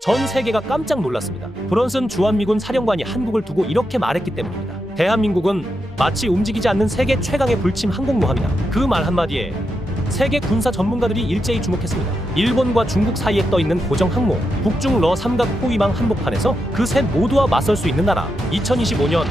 전 세계가 깜짝 놀랐습니다. 브런슨 주한미군 사령관이 한국을 두고 이렇게 말했기 때문입니다. 대한민국은 마치 움직이지 않는 세계 최강의 불침 항공모함이다. 그 말 한마디에 세계 군사 전문가들이 일제히 주목했습니다. 일본과 중국 사이에 떠 있는 고정 항모, 북중 러 삼각 포위망 한복판에서 그 셋 모두와 맞설 수 있는 나라. 2025년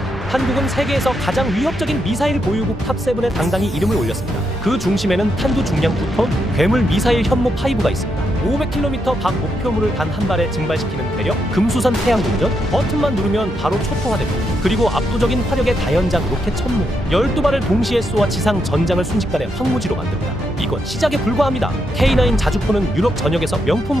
한국은 세계에서 가장 위협적인 미사일 보유국 탑7에 당당히 이름을 올렸습니다. 그 중심에는 탄두 중량 2톤 괴물 미사일 현모 5가 있습니다. 500km 밖 목표물을 단 한 발에 증발시키는 대력, 금수산 태양궁전, 버튼만 누르면 바로 초토화됩니다. 그리고 압도적인 화력의 다연장 로켓 천무, 12발을 동시에 쏘아 지상 전장을 순식간에 황무지로 만듭니다. 이건 시작에 불과합니다. K9 자주포는 유럽 전역에서 명품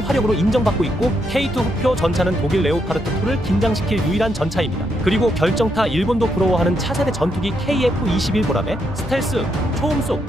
화력으로 인정받고 있고 K2 흑표 전차는 독일 레오파르트 2를 긴장시킬 유일한 전차입니다. 그리고 결정타 일본 도 부러워하는 차세대 전투기 KF-21 보람에 스텔스, 초음속,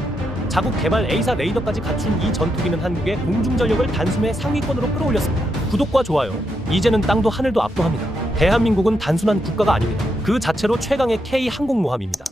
자국 개발 A사 레이더까지 갖춘 이 전투기는 한국의 공중 전력을 단숨에 상위권으로 끌어올렸습니다. 구독과 좋아요. 이제는 땅도 하늘도 압도합니다. 대한민국은 단순한 국가가 아닙니다. 그 자체로 최강의 K 항공모함입니다.